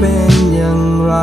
เป็นอย่างไร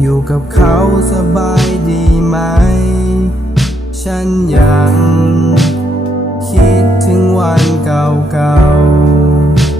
อยู่กับเขาสบายดีไหม ฉันยัง คิดถึงวันเก่า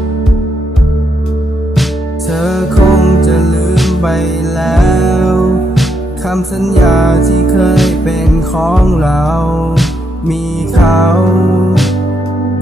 ๆ เธอคงจะลืมไปแล้วคำสัญญาที่เคยเป็นของเรา มีเขา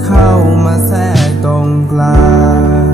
เข้ามาแทรกตรงกลาง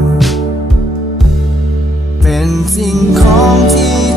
เป็นสิ่งของที่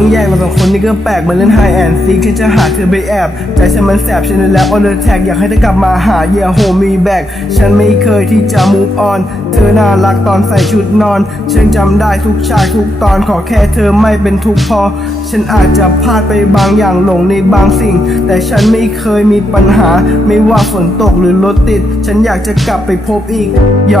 ต้องแยกเราสองคนนี่ก็แปลกเหมือนเล่นไฮแอนด์ซีฉันจะหาเธอไปแอบ ใจฉันมันแสบฉันเลยแล้วออนเดอร์แท็กอยากให้เธอกลับมาหาเยียโฮมีแบกฉันไม่เคยที่จะ move on เธอน่ารักตอนใส่ชุดนอน ฉันจำได้ทุกฉากทุกตอนขอแค่เธอไม่เป็นทุกพอ ฉันอาจจะพลาดไปบางอย่างหลงในบางสิ่ง แต่ฉันไม่เคยมีปัญหา ไม่ว่าฝนตกหรือรถติด ฉันอยากจะกลับไปพบอีก ย้อ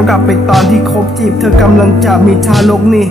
นกลับไปตอนที่คบจีบ เธอกำลังจะมีทารกนี่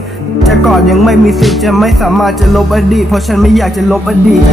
จะก่อนยังไม่มีสิทธิ์จะไม่สามารถจะลบอดีตเพราะฉันไม่อยากจะลบอดีต